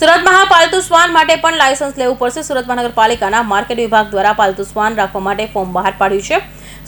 સુરત પાલતુ શ્વાન માટે પણ લાયસન્સ લેવું પડશે. સુરત મહાનગરપાલિકાના માર્કેટ વિભાગ દ્વારા પાલતુ શ્વાન રાખવા માટે ફોર્મ બહાર પાડ્યું છે.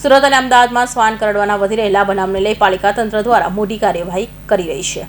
સુરત અને અમદાવાદમાં શ્વાન કરડવાના વધી રહેલા બનાવને લઈ પાલિકા તંત્ર દ્વારા મોટી કાર્યવાહી કરી રહી છે.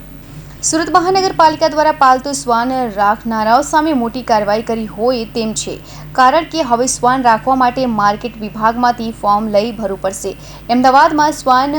સુરત મહાનગરપાલિકા દ્વારા પાલતુ શ્વાન રાખનારાઓ સામે મોટી કાર્યવાહી કરી હોય તેમ છે. કારણ કે હવે શ્વાન રાખવા માટે માર્કેટ વિભાગમાંથી ફોર્મ લઈ ભરવું પડશે. અમદાવાદમાં શ્વાન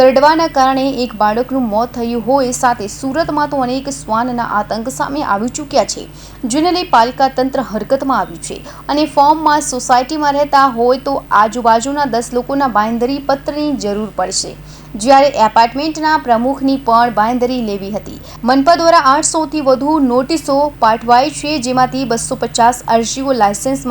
કરડવાના કારણે એક બાળકનું મોત થયું હોય સાથે સુરતમાં તો અનેક શ્વાનના આતંક સામે આવી ચૂક્યા છે. જેને લઈ પાલિકા તંત્ર હરકતમાં આવ્યું છે. અને ફોર્મમાં સોસાયટીમાં રહેતા હોય તો આજુબાજુના દસ લોકોના બાંયધરી પત્રની જરૂર પડશે. જ્યારે એપાર્ટમેન્ટના પ્રમુખની પણ બાંયધરી લેવી હતી. મનપા દ્વારા આઠસોથી વધુ નોટિસો પાઠવાઈ છે, જેમાંથી બસો પચાસ અરજીઓ લાયસન્સ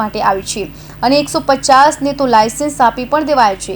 માટે આવી છે અને એકસો પચાસને તો લાયસન્સ આપી પણ દેવાય છે.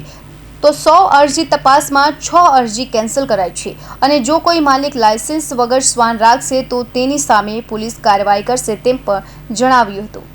તો સો અરજી તપાસમાં છ અરજી કેન્સલ કરાઈ છે અને જો કોઈ માલિક લાયસન્સ વગર શ્વાન રાખશે, તો તેની સામે પોલીસ કાર્યવાહી કરશે તેમ પણ જણાવ્યું હતું.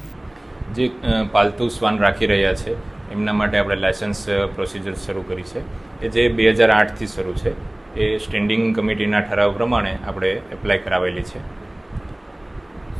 જે પાલતુ શ્વાન રાખી રહ્યા છે, એમના માટે આપણે લાયસન્સ પ્રોસિજર શરૂ કરી છે, કે જે બે હજાર આઠથી શરૂ છે. એ સ્ટેન્ડિંગ કમિટીના ઠરાવ પ્રમાણે આપણે એપ્લાય કરાવેલી છે.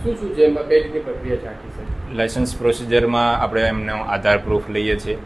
શું શું છે? એમાં કઈ પ્રક્રિયા ચાલતી છે? લાયસન્સ પ્રોસિજરમાં આપણે એમનો આધાર પ્રૂફ લઈએ છીએ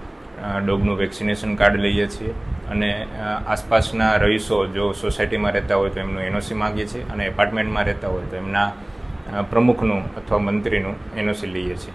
ડોગનું વેક્સિનેશન કાર્ડ લઈએ છીએ અને આસપાસના રહીશો જો સોસાયટીમાં રહેતા હોય તો એમનું એનઓસી માગીએ છીએ અને એપાર્ટમેન્ટમાં રહેતા હોય તો એમના પ્રમુખનું અથવા મંત્રીનું એનઓસી લઈએ છીએ.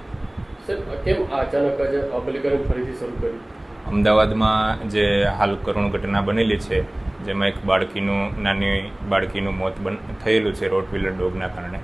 કેમ અચાનક જ અમલીકરણ ફરીથી શરૂ કર્યું? અમદાવાદમાં જે હાલ કરુણ ઘટના બનેલી છે જેમાં એક બાળકીનું નાની બાળકીનું મોત બન થયેલું છે રોટવીલર ડોગના કારણે.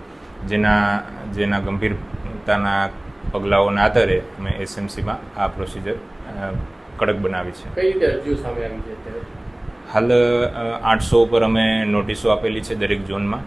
જેના જેના ગંભીરતાના પગલાઓના આધારે અમે એસએમસીમાં આ પ્રોસિજર કડક બનાવી છે. કઈ રીતે અરજીઓ સામે આવી છે હાલ આઠસો ઉપર અમે નોટિસો આપેલી છે દરેક ઝોનમાં.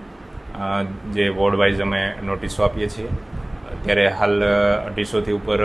જે વોર્ડ વાઇઝ અમે નોટિસો આપીએ છીએ. અત્યારે હાલ અઢીસોથી ઉપર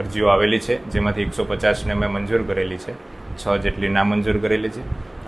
અરજીઓ આવેલી છે જેમાંથી એકસો પચાસને અમે મંજૂર કરેલી છે. છ જેટલી નામંજૂર કરેલી છે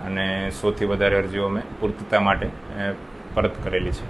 અને સોથી વધારે અરજીઓ અમે પૂર્તતા માટે પરત કરેલી છે.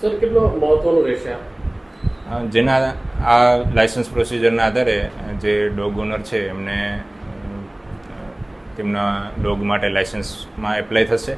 સર કેટલો મહત્વનો રહેશે જેના આ લાયસન્સ પ્રોસિજરના આધારે જે ડોગ ઓનર છે એમને તેમના ડોગ માટે લાયસન્સમાં એપ્લાય થશે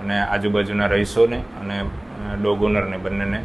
અને આજુબાજુના રહીશોને અને ડોગ ઓનરને બંનેને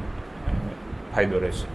ફાયદો રહેશે.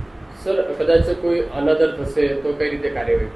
સર કદાચ કોઈ અનાદર થશે તો કઈ રીતે કાર્યવાહી?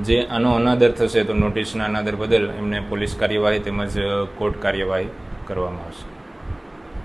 જે આનો અનાદર થશે તો નોટિસના અનાદર બદલ એમને પોલીસ કાર્યવાહી તેમજ કોર્ટ કાર્યવાહી કરવામાં આવશે.